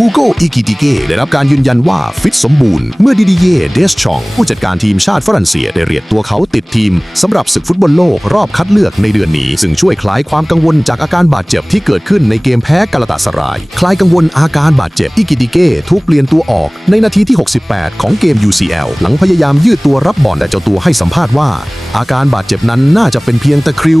ฮูโกอิกิติเก้ได้รับการยืนยันว่าฟิตสมบูรณ์เมื่อดิดิเย่เดสชองผู้จัดการทีมชาติฝรั่งเศสได้เรียกตัวเขาติดทีมสำหรับศึกฟุตบอลโลกรอบคัดเลือกในเดือนนี้ ซึ่งช่วยคลายความกังวลจากอาการบาดเจ็บที่เกิดขึ้นในเกมแพ้กาลาตาสราย คลายกังวลอาการบาดเจ็บอิกิติเก้ถูกเปลี่ยนตัวออกในนาทีที่ 68 ของเกม UCL หลังพยายามยืดตัวรับบอลแต่เจ้าตัวให้สัมภาษณ์ว่าอาการบาดเจ็บนั้นน่าจะเป็นเพียงตะคริว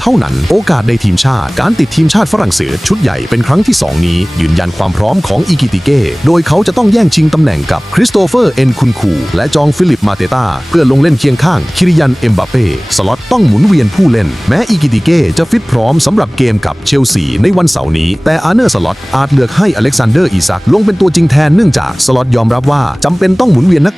เท่านั้น โอกาสในทีมชาติ การติดทีมชาติฝรั่งเศสชุดใหญ่เป็นครั้งที่ 2 นี้ ยืนยันความพร้อมของอิกิติเก้ โดยเขาจะต้องแย่งชิงตำแหน่งกับคริสโตเฟอร์เอ็นคุนคูและจองฟิลิปมาเตตาเพื่อลงเล่นเคียงข้างคิริยันเอ็มบาเป้สล็อตต้องหมุนเวียนผู้เล่น แม้อิกิติเก้จะฟิตพร้อมสำหรับเกมกับเชลซีในวันเสาร์นี้ แต่อาร์เนอร์สล็อตอาจเลือกให้อเล็กซานเดอร์อีซักลงเป็นตัวจริงแทนเนื่องจากสล็อตยอมรับว่าจำเป็นต้องหมุนเวียนนัก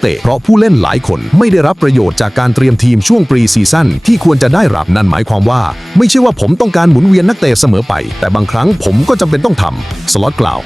เตะเพราะผู้เล่นหลายคนไม่ได้รับประโยชน์จากการเตรียมทีมช่วงปรีซีซั่นที่ควรจะได้รับนั่นหมายความว่า ไม่ใช่ว่าผมต้องการหมุนเวียนนักเตะเสมอไป แต่บางครั้งผมก็จำเป็นต้องทำสล็อตกล่าว